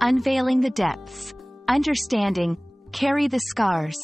unveiling the depths, understanding, carry the scars.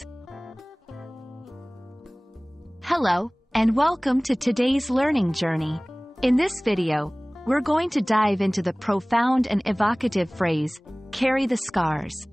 Hello, and welcome to today's learning journey. In this video, we're going to dive into the profound and evocative phrase, carry the scars.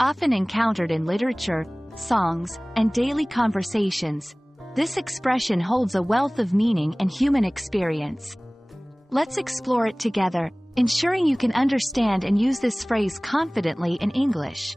Often encountered in literature, songs, and daily conversations, this expression holds a wealth of meaning and human experience. Let's explore it together, ensuring you can understand and use this phrase confidently in English.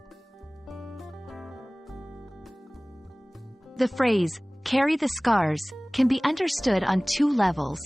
The phrase, carry the scars, can be understood on two levels,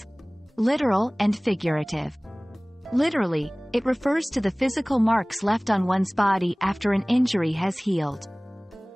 literal and figurative. Literally, it refers to the physical marks left on one's body after an injury has healed.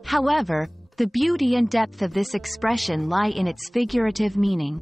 However, the beauty and depth of this expression lie in its figurative meaning.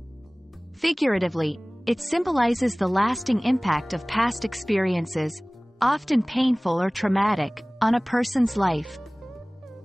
Figuratively, it symbolizes the lasting impact of past experiences, often painful or traumatic, on a person's life.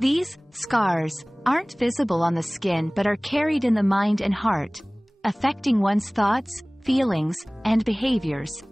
These scars aren't visible on the skin but are carried in the mind and heart, affecting one's thoughts, feelings, and behaviors.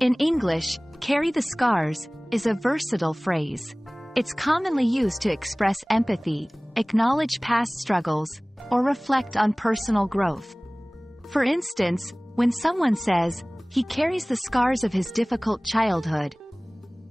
In English, carry the scars is a versatile phrase. It's commonly used to express empathy, acknowledge past struggles, or reflect on personal growth. For instance, when someone says, he carries the scars of his difficult childhood,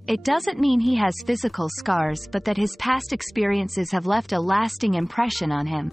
it doesn't mean he has physical scars but that his past experiences have left a lasting impression on him.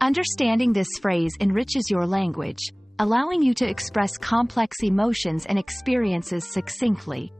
Understanding this phrase enriches your language, allowing you to express complex emotions and experiences succinctly.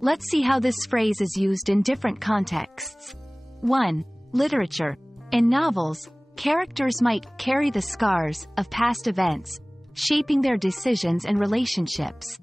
Let's see how this phrase is used in different contexts. 1. Literature. In novels, characters might carry the scars of past events, shaping their decisions and relationships.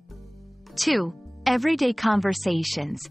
2. Everyday conversations.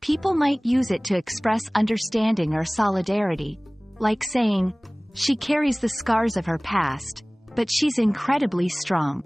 People might use it to express understanding or solidarity, like saying, she carries the scars of her past, but she's incredibly strong.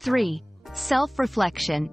3. Self-reflection.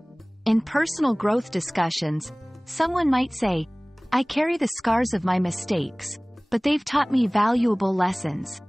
In personal growth discussions, someone might say, I carry the scars of my mistakes, but they've taught me valuable lessons.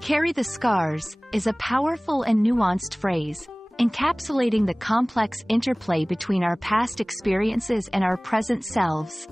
Carry the scars is a powerful and nuanced phrase, encapsulating the complex interplay between our past experiences and our present selves.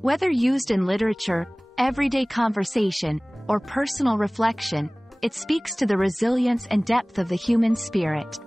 Whether used in literature, everyday conversation, or personal reflection, it speaks to the resilience and depth of the human spirit.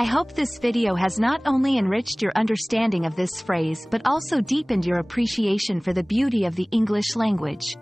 I hope this video has not only enriched your understanding of this phrase but also deepened your appreciation for the beauty of the English language.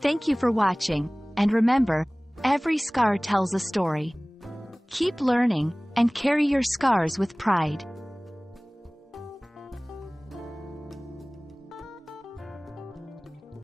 Thank you for watching, and remember, every scar tells a story. Keep learning, and carry your scars with pride.